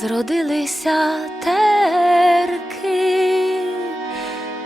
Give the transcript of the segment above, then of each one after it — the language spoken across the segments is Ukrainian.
Зродилися терки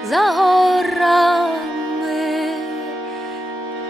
за горами,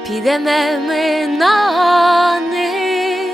підемо ми на них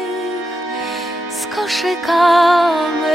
з кошиками,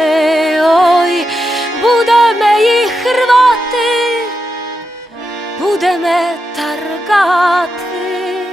ой, будемо їх рвати, будемо таргати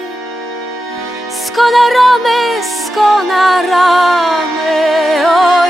з конарами, з конарами, ой,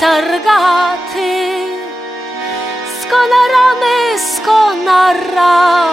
таргати з конарами, з конарами.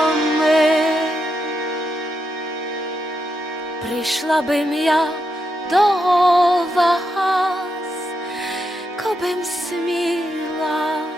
Прийшла бим я до вас, кобим сміла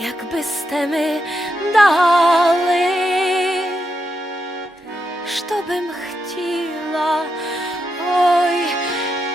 якби сте ми дали, що бим хотіла, ой,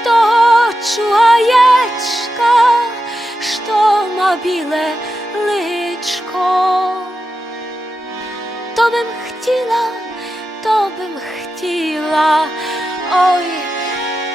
того чугаєчка, біле личко, то бим хотіла, то бим хотіла, ой,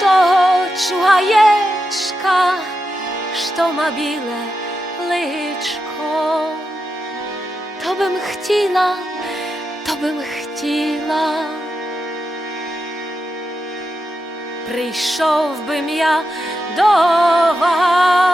того чугаєчка, що ма біле личко, то бим хотіла, то бим хотіла. Прийшов бим я до вас,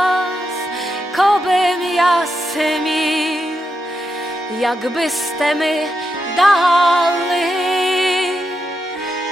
якби сте ми дали,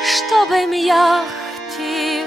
що бим я хотів,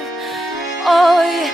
ой,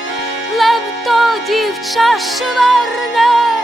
лев то дівча шверне,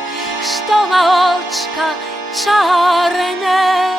що ма очка чарне,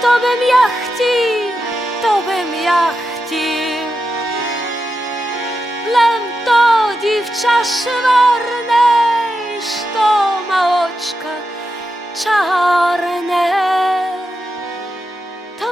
то бим я хотів, то бим я хотів. Лем то дівча шверне,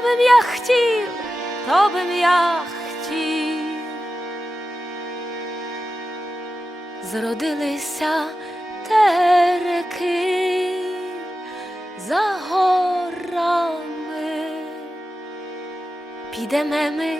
то бим я хотів, то бим я хотів. Зродилися тереки за горами, підемо ми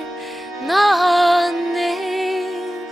на них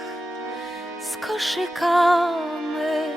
з кошиками,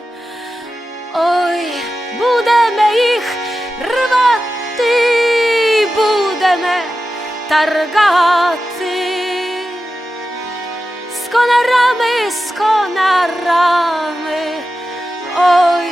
ой, будемо їх рвати, будемо таргати з конарами, з конарами, ой,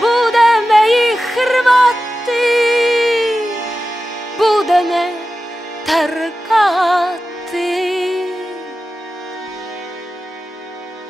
будемо їх рвати, будемо таркати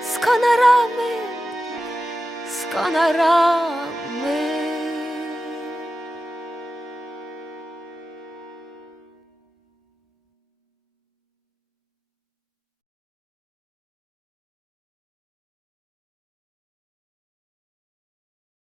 з конарами, з конарами.